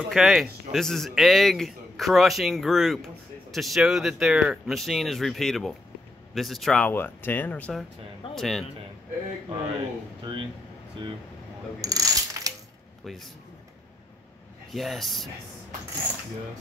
Okay, this is egg crushing group to show that their machine is repeatable. This is trial what, 10 or so? 10. 10. Alright, three, two. Please. Yes. Yes.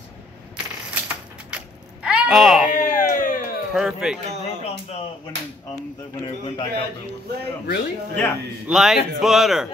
Oh, perfect. It broke on the when it, on the when it went back up. Really? Yeah. Like butter.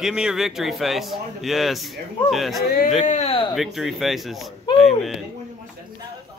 Give me your victory face. Yes. Yes. Vic victory faces. Amen.